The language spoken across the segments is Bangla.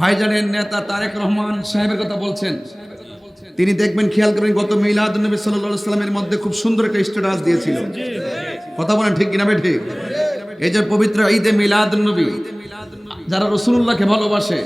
ভাইজানের নেতা তারেক রহমান সাহেবের কথা বলছেন। তিনি দেখবেন, খেয়াল করবেন গত মিলাদ নবী সাল্লাল্লাহু সাল্লামের মধ্যে খুব সুন্দর একটা স্ট্যাটাস দিয়েছিল। কথা বলেন, ঠিক কিনা ঠিক। এই যে পবিত্র ঈদে মিলাদ নবী, যারা রসুল্লাহকে ভালোবাসে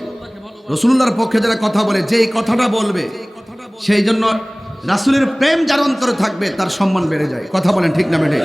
রসুল্লাহর পক্ষে যারা কথা বলে যে এই কথাটা বলবে, সেই জন্য রাসূলের প্রেম যার অন্তরে থাকবে, তার সম্মান বেড়ে যায়। কথা বলেন, ঠিক না বেঠে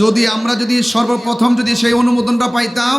যদি আমরা যদি সর্বপ্রথম যদি সেই অনুমোদনটা পাইতাম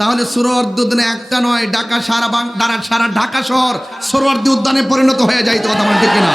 তাহলে সুরওয়ার্দী উদ্যানে একটা নয় ঢাকা সারা বাং সারা ঢাকা শহর সুরওয়ার্দী উদ্যানে পরিণত হয়ে যায় তো কথা বলেন ঠিক কিনা?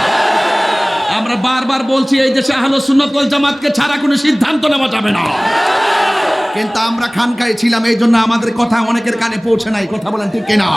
আমরা বারবার বলছি এই দেশে আহলো সুন্নাত ওয়াল জামাতকে ছাড়া কোনো সিদ্ধান্ত নেওয়া যাবে না। কিন্তু আমরা খানকায় ছিলাম এই জন্য আমাদের কথা অনেকের কানে পৌঁছে নাই কথা বলেন ঠিক কিনা?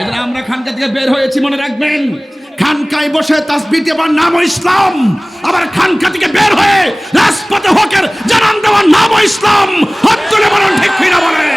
এখানে আমরা খানকা থেকে বের হয়েছি মনে রাখবেন। খানকায় বসে তাসবিহ দেওয়ার নাম ইসলাম। আবার খানকা থেকে বের হয়ে রাজপথে হকের জানান দেওয়ার নাম ইসলাম। হাত তুলে বলেন ঠিক কিনা বলেন?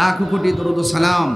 লাখো কোটি দরুদ সালাম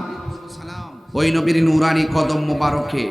ওই নবীর নুরানি কদম মোবারকে,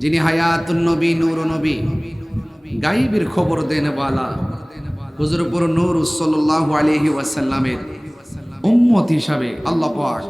যিনি হায়াতুন নবী, নূর নবী। গাইবের খবর দেন বালা হুজুরপুর নূর সাল্লাল্লাহু আলাইহি ওয়াসাল্লামের উম্মত হিসাবে আল্লাহ পাক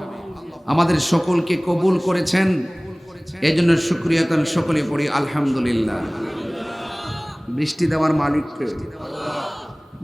আমাদের সকলকে কবুল করেছেন। এই জন্য শুক্রিয়া তান সকলে পড়ি, আলহামদুলিল্লাহ। বৃষ্টি দেওয়ার মালিককে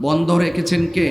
বন্ধ রেখেছেন কে?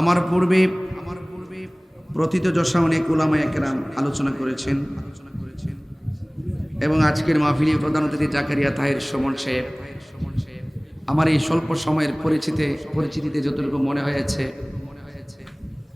আমার পূর্বে আমার পূর্বে প্রথিত যশা অনেক উলামা একরাম আলোচনা করেছেন এবং আজকের মাহফিলি প্রধান অতিথি জাকারিয়া তাহের সমন সাহেব। আমার এই স্বল্প সময়ের পরিচিতি পরিচিতিতে যতটুকু মনে হয়েছে,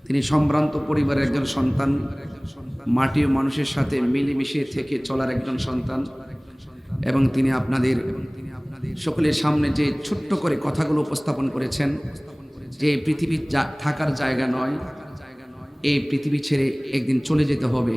তিনি সম্ভ্রান্ত পরিবারের একজন সন্তান, মাটি মানুষের সাথে মিলেমিশে থেকে চলার একজন সন্তান, এবং তিনি আপনাদের সকলের সামনে যে ছোট্ট করে কথাগুলো উপস্থাপন করেছেন যে পৃথিবী থাকার জায়গা নয় এই পৃথিবী ছেড়ে একদিন চলে যেতে হবে।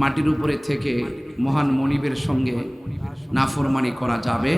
মাটির উপরে থেকে মহান মনিবের সঙ্গে নাফরমানি করা যাবে।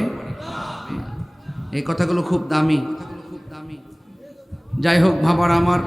এই কথাগুলো খুব দামি। যাই হোক ভাবার আমার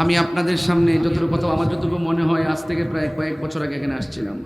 আমি আপনাদের সামনে যতটুকু কথা আমার যতটুকু মনে হয় আজ থেকে প্রায় কয়েক বছর আগে এখানে আসছিলাম।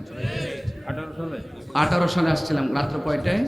আঠারো সালে আসছিলাম রাত্র কয়টায়?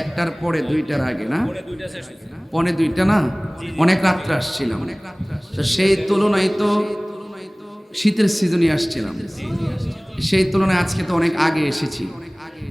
একটার পরে দুইটার আগে না? পনে দুইটা না? অনেক রাত্রে আসছিলাম। তো সেই তুলনায় তো শীতের সিজনে আসছিলাম। সেই তুলনায় আজকে তো অনেক আগে এসেছি।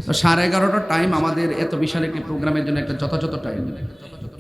তো সাড়ে এগারোটার টাইম আমাদের এত বিশাল একটি প্রোগ্রামের জন্য একটা যথাযথ টাইম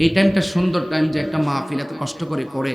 এই টাইমটা সুন্দর টাইম যে একটা মাহফিল এত কষ্ট করে করে।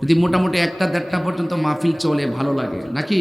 যদি মোটামুটি একটা দেড়টা পর্যন্ত মাহফিল চলে ভালো লাগে। নাকি?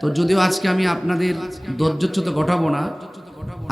তো যদিও আজকে আমি আপনাদের ধৈর্যচ্যুত ঘটাবো না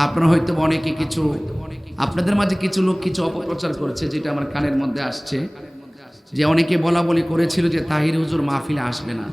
আপনারা হয়তো অনেকে কিছু, আপনাদের মাঝে কিছু লোক কিছু অপপ্রচার করেছে যেটা আমার কানের মধ্যে আসছে। যে অনেকে বলা বলি করেছিল যে তাহির হুজুর মাহফিলে আসবে না।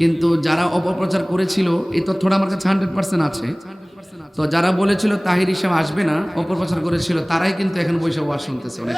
কিন্তু যারা অপপ্রচার করেছিল এই তথ্যটা আমার কাছে হান্ড্রেড পার্সেন্ট আছে। তো যারা বলেছিল তাহির হিসাবে আসবে না, অপপ্রচার করেছিল, তারাই কিন্তু এখন বসে ওয়াজ শুনতেছে অনেক।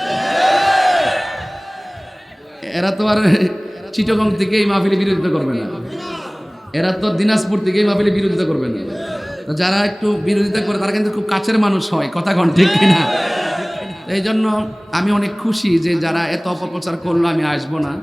এরা তো আর চিটগং থেকে এই মাহফিলে বিরোধিতা করবে না। এরা তো দিনাজপুর থেকে এই মাহফিলে বিরোধিতা করবে না। যারা একটু বিরোধিতা করে, তারা কিন্তু খুব কাছের মানুষ হয়, কথা কন ঠিক কিনা? এই জন্য আমি অনেক খুশি যে যারা এত অপপ্রচার করল, আমি আসব না।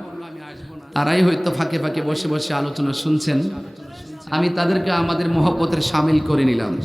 তারাই হয়তো ফাঁকে ফাঁকে বসে বসে আলোচনা শুনছেন। আমি তাদেরকে আমাদের মহব্বতের সামিল করে নিলাম।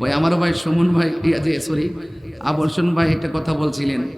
ওই আমারও ভাই সুমন ভাই যে সরি আবর্ষণ ভাই একটা কথা বলছিলেন।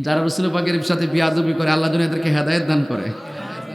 যারা রসুল পাকের সাথে বিয়াদবি করে, আল্লাহ যেন এদেরকে হেদায়ত দান করে।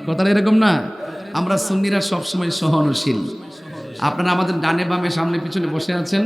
কথাটা এরকম না। আমরা সুন্নিরা সবসময় সহনশীল। আপনারা আমাদের ডানে বামে সামনে পিছনে বসে আছেন।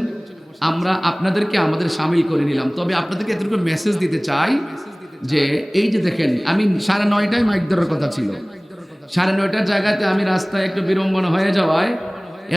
আমরা আপনাদেরকে আমাদের সামিল করে নিলাম। তবে আপনাদেরকে এতটুকু মেসেজ দিতে চাই যে, এই যে দেখেন, আমি সাড়ে নয়টায় মাইক ধরার কথা ছিল। সাড়ে নয়টার জায়গাতে আমি রাস্তায় একটু বিড়ম্বনা হয়ে যাওয়ায়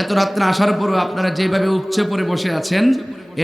এত রাত্রে আসার পরও আপনারা যেভাবে উপচে পড়ে বসে আছেন,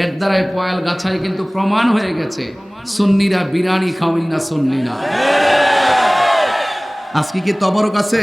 এর দ্বারাই পয়াল গাছায় কিন্তু প্রমাণ হয়ে গেছে, সুন্নিরা বিরানি খাওয়াইন না সুন্নি না আজকে কি তবরক আছে?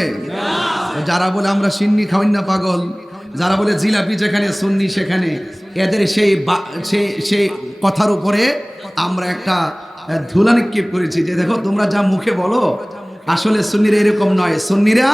যারা বলে আমরা সিন্নি খাওয়াইন না পাগল যারা বলে জিলাপি যেখানে, সুন্নি সেখানে, এদের সেই সেই কথার উপরে আমরা একটা ধুলা নিক্ষেপ করেছি যে দেখো, তোমরা যা মুখে বলো, আসলে সুন্নিরা এরকম নয়। সুন্নিরা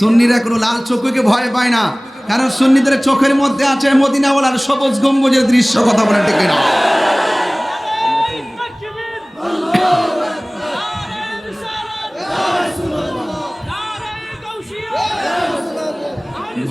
সুন্নিরা কোনো লাল চোখকে ভয় পায় না। কারণ সুন্নিদের চোখের মধ্যে আছে মদিনাওয়ালার সবুজ গম্বুজের দৃশ্য, কথা বলে টেকে না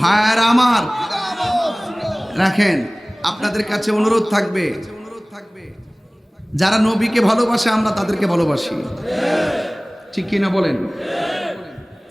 ভাইয়ার আমার, রাখেন, আপনাদের কাছে অনুরোধ থাকবে। যারা নবীকে ভালোবাসে, আমরা তাদেরকে ভালোবাসি। ঠিক কিনা বলেন?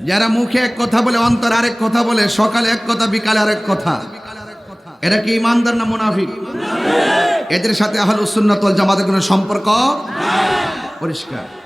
যারা মুখে এক কথা বলে, অন্তর আরেক কথা বলে, সকালে এক কথা, বিকালে আরেক কথা, এরা কি ইমানদার না মুনাফিক? এদের সাথে আহল সুন্নাত ওয়াল জামাতের কোনো সম্পর্ক? পরিষ্কার।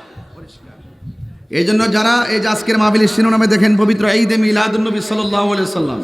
এই জন্য যারা এই আজকের মাহবিল শিরোনামে দেখেন পবিত্র ঈদে মিলাদুন্নবী সাল্লাল্লাহু আলাইহি সাল্লাম,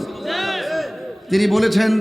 তিনি বলেছেন,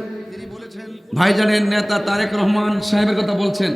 ভাইজানের নেতা তারেক রহমান সাহেবের কথা বলছেন।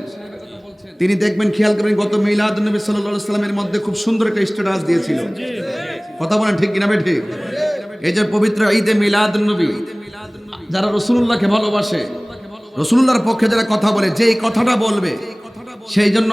তিনি দেখবেন, খেয়াল করবেন, গত মিলাদুন্নবী সাল্লাল্লাহু আলাইহি সাল্লামের মধ্যে খুব সুন্দর একটা স্ট্যাটাস দিয়েছিল। কথা বলেন ঠিক কিনা ঠিক এই যে পবিত্র ঈদে মিলাদুন্নবী যারা রসুল্লাহকে ভালোবাসে রসুল্লাহর পক্ষে যারা কথা বলে যে এই কথাটা বলবে সেই জন্য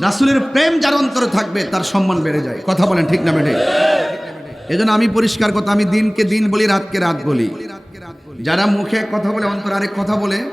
রাসূলের প্রেম যার অন্তরে থাকবে, তার সম্মান বেড়ে যায়। কথা বলেন ঠিক না বেঠে? এজন্য আমি পরিষ্কার কথা, আমি দিনকে দিন বলি, রাতকে রাত বলি। যারা মুখে কথা বলে, অন্তর আরেক কথা বলে,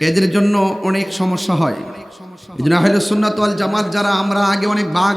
এদের জন্য অনেক সমস্যা হয়। এই জন্য আহলে সুন্নাত জামাত, যারা আমরা আগে অনেক বাঘ,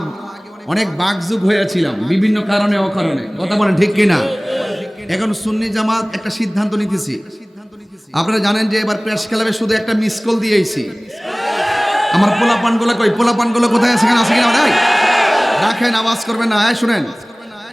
অনেক বাঘযুগ হয়েছিলাম, বিভিন্ন কারণে, অকারণে। কথা বলেন ঠিক কিনা? এখন সুন্নি জামাত একটা সিদ্ধান্ত নিতেছি। আপনারা জানেন যে এবার প্রেস ক্লাবে শুধু একটা মিস কল দিয়েছি। আমার পোলা পোলাপানগুলো কই পোলাপানগুলো কোথায় আছে আছে কিনা? ভাই রাখেন, আওয়াজ করবেন না। হ্যাঁ শুনেন।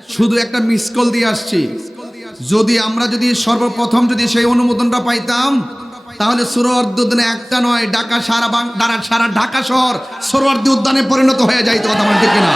শুধু একটা মিস কল দিয়ে আসছি। যদি আমরা যদি সর্বপ্রথম যদি সেই অনুমোদনটা পাইতাম, তাহলে সুরওয়ার্দী উদ্যানে একটা নয়, ঢাকা, সারা বাং দাঁড়া, সারা ঢাকা শহর সুরওয়ার্দী উদ্যানে পরিণত হয়ে যাইতো, কথা বলতে কিনা?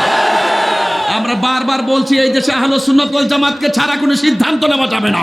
আমরা বারবার বলছি, এই দেশে আহলে সুন্নাত জামাতকে ছাড়া কোনো সিদ্ধান্ত নেওয়া যাবে না।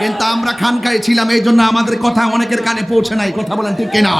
কিন্তু আমরা খানকায় ছিলাম, এই জন্য আমাদের কথা অনেকের কানে পৌঁছে নাই। কথা বলেন ঠিক কিনা?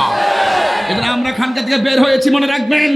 এদের আমরা খানকা থেকে বের হয়েছি, মনে রাখবেন।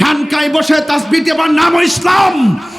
খানকায় বসে তাসবিহ দেওয়ার নাম ইসলাম।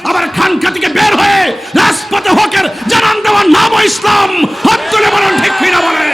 আবার খানকা থেকে বের হয়ে রাজপথে হকের জানান দেওয়ার নাম ইসলাম। হাত তুলে বলেন, ঠিক কিনা বলেন?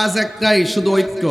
কাজ একটাই, শুধু ঐক্য।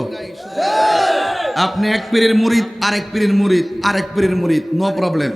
আপনি এক পীরের মুরিদ, আরেক পীরের মুরিদ, আরেক পীরের মুরিদ নো প্রবলেম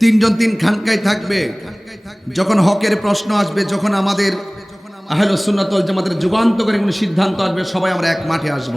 তিনজন তিন খানকায় থাকবে। যখন হকের প্রশ্ন আসবে, যখন আমাদের আহলে সুন্নাত ওয়াল জামাতের যুগান্তকারী কোনো সিদ্ধান্ত আসবে, সবাই আমরা এক মাঠে আসব।